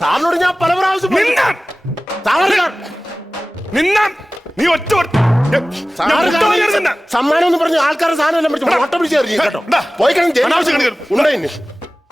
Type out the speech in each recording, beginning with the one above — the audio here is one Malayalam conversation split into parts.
സാറിനോട് ഞാൻ പല പ്രാവശ്യം പറഞ്ഞു. നിന്നാൻ സാറ് നീ ഒറ്റ നിന്നെ. സമ്മാനം എന്ന് പറഞ്ഞു ആൾക്കാരുടെ സാധനം എല്ലാം പിടിച്ച് ഓട്ടം പിടിച്ച് എറിയും കേട്ടോ. പോയി കഴിഞ്ഞാൽ. ഉണ്ടായിന്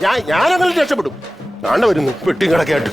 ഞാൻ ഞാനങ്ങനെ രക്ഷപ്പെടും. കാണ്ട വരുന്നു പെട്ടി കിടക്കായിട്ട്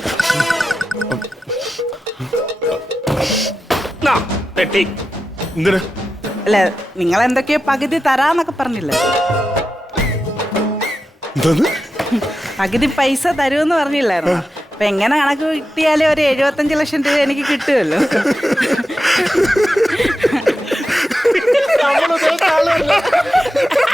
നാ, പെട്ടി. എന്തിന്? അല്ല നിങ്ങൾ എന്തൊക്കെയോ പകുതി തരാന്നൊക്കെ പറഞ്ഞില്ലേ? പകുതി പൈസ തരുമെന്ന് പറഞ്ഞില്ലായിരുന്നു? അപ്പൊ എങ്ങനെ കണക്ക് കിട്ടിയാലേ ഒരു എഴുപത്തഞ്ച് ലക്ഷം രൂപ എനിക്ക് കിട്ടുമല്ലോ.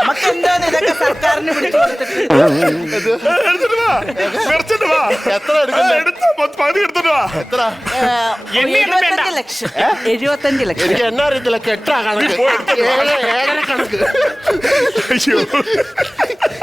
നമുക്ക് എന്തോ ഇതൊക്കെ സർക്കാരിന് പിടിച്ചു കൊടുത്തിട്ട്? എടുത്തിട്ട് വാ. എത്ര. എഴുപത്തഞ്ച് ലക്ഷം. എഴുപത്തഞ്ച് ലക്ഷം. എനിക്ക് എന്നാ അറിയത്തില്ല കെട്ടാ കണക്ക്. ഏഴര കണക്ക്. അയ്യോ.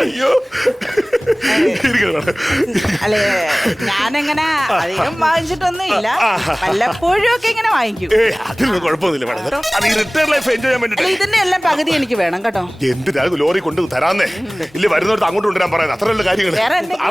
അയ്യോ. അല്ലേ ഞാനെങ്ങനെ അധികം വാങ്ങിച്ചിട്ടൊന്നും ഇല്ല വല്ലപ്പോഴും ഒക്കെ ഇങ്ങനെ വാങ്ങിക്കും. അതിലൊന്നും കുഴപ്പമൊന്നുമില്ല madam. അത്? ഈ റിട്ടയർ ലൈഫ് എൻജോയ് ചെയ്യാൻ വേണ്ടിട്ട് ഇതിന്റെ എല്ലാം പകുതി എനിക്ക് വേണം കേട്ടോ. എന്തിനാ ലോറി കൊണ്ട് തരാന്നേ? ഇല്ല വരുന്നിടത്ത് അങ്ങോട്ട് കൊണ്ടുവരാൻ പറയുന്നത് അത്രയുള്ള കാര്യങ്ങൾ വേറെ ആ,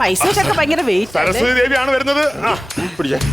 പൈസക്കൊക്കെ ഭയങ്കര വെയിറ്റ് സരസ്വതി ദേവിയാണ് വരുന്നത്.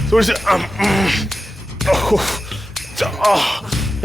സൂക്ഷിച്ച്.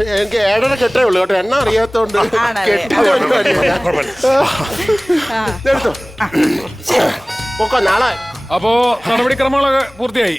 എനിക്ക് ഏഴര കെട്ടേ ഉള്ളൂ കേട്ടോ. എണ്ണ അറിയാത്തോണ്ട് ആണല്ലേ? കെട്ടി കൊണ്ടുവരില്ല. കുഴപ്പമില്ല. ഇതെടുത്തോ പൊക്കോ നാളെ. അപ്പോ നടപടിക്രമങ്ങളൊക്കെ പൂർത്തിയായി.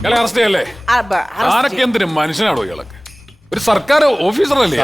ഇയാളെ അറസ്റ്റ് ചെയ്യല്ലേ? ആരൊക്കെ എന്തിനും മനുഷ്യനാണോ ഇയാളൊക്കെ? ഒരു സർക്കാർ ഓഫീസറല്ലേ?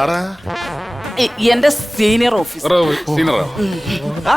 എന്റെ സീനിയർ ഓഫീസർ സീനിയർ ആ,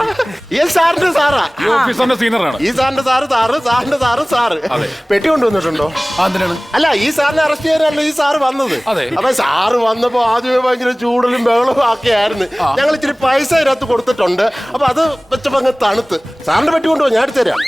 ഈ സാറിന്റെ സാറാ. ഈ ഓഫീസറിന്റെ സീനിയറാണ് ഈ സാറിന്റെ സാറ് സാറ് സാറിന്റെ സാറ് സാറ്. അതെ. പെട്ടി കൊണ്ടുവന്നിട്ടുണ്ടോ? എന്തിനാണ്? അല്ല ഈ സാറിനെ അറസ്റ്റ് ചെയ്യാനല്ല ഈ സാറ് വന്നത്? അതെ. അപ്പൊ സാറ് വന്നപ്പോ ആദ്യമേ ഭയങ്കര ചൂടലും ബഹളവും ഒക്കെ ആയിരുന്നു. ഞങ്ങൾ ഇച്ചിരി പൈസ ഇതിനകത്ത് കൊടുത്തിട്ടുണ്ട്. അപ്പൊ അത് വെച്ചപ്പോ അങ്ങ് തണുത്ത്. സാറിന്റെ പെട്ടി കൊണ്ടുപോ ഞാൻ എടുത്തുതരാം